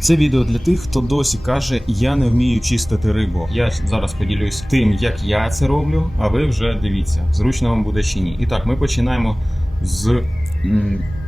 Це відео для тих, хто досі каже, я не вмію чистити рибу. Я зараз поділюсь тим, як я це роблю, а ви вже дивіться, зручно вам буде чи ні. І так, ми починаємо з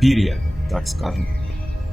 пір'я, так скажемо.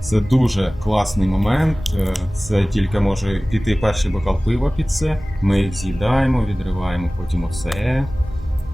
Це дуже класний момент. е, Це тільки може піти перший бокал пива під це. Ми їх з'їдаємо, відриваємо потім оце.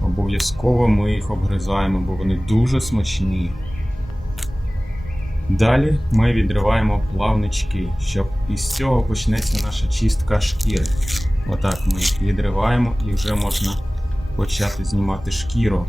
Обов'язково ми їх обгризаємо, бо вони дуже смачні. Далі ми відриваємо плавнички, щоб із цього почнеться наша чистка шкіри. Отак ми їх відриваємо і вже можна почати знімати шкіру.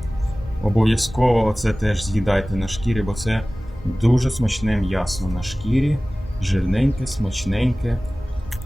Обов'язково це теж з'їдайте на шкірі, бо це дуже смачне м'ясо на шкірі, жирненьке, смачненьке.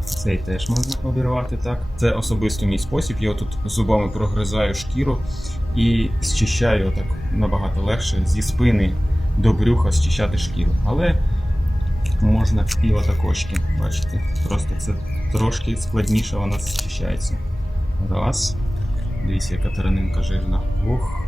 Цей теж можна обірвати так. Це особисто мій спосіб. Я тут зубами прогризаю шкіру і зчищаю так набагато легше зі спини до брюха зчищати шкіру. Але можна і отакочки, бачите, просто це трошки складніше вона зчищається. Раз. Дивіться, яка таранинка жирна. Ух,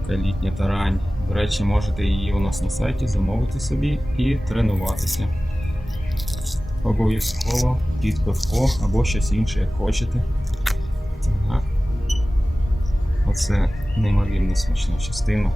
яка літня тарань. До речі, можете її у нас на сайті замовити собі і тренуватися. Обов'язково під пивко або щось інше, як хочете. Оце неймовірно смачна частина.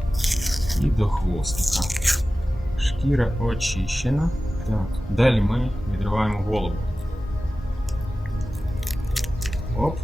І до хвостика. Шкіра очищена. Так. Далі ми відриваємо голову. Оп.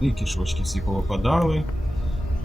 І кишочки всі повипадали.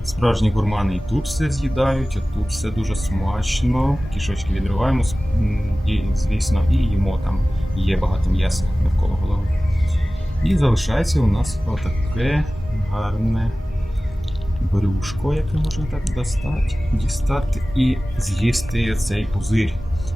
Справжні гурмани і тут все з'їдають, а тут все дуже смачно. Кишочки відриваємо, звісно, і їмо там є багато м'яса навколо голови. І залишається у нас отаке гарне брюшко, яке можна так достати, дістати і з'їсти цей пузир.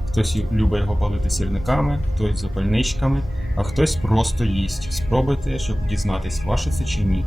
Хтось любить його палити сірниками, хтось запальничками, а хтось просто їсть. Спробуйте, щоб дізнатись, ваше це чи ні.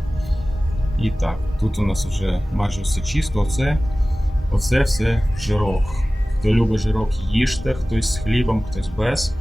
І так, тут у нас вже майже все чисто. Оце, оце все жирок. Хто любить жирок, їжте, хтось з хлібом, хтось без.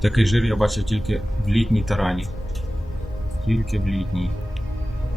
Такий жир я бачив тільки в літній тарані. Тільки в літній.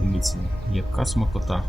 Дивіться, яка смакота.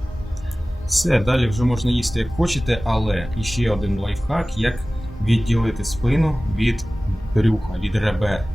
Все, далі вже можна їсти як хочете, але іще один лайфхак, як відділити спину від брюха, від ребер.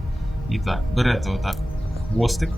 І так, берете отак хвостик.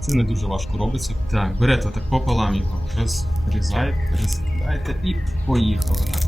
Це не дуже важко робиться. Так, берете отак пополам його, розрізаєте, розкидаєте і поїхали. Так.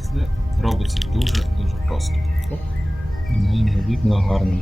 Це робиться дуже-дуже просто. Неймовірно гарно.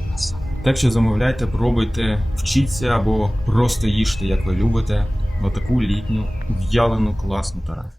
Так що замовляйте, пробуйте, вчіться або просто їжте, як ви любите, отаку літню в'ялену класну тарань.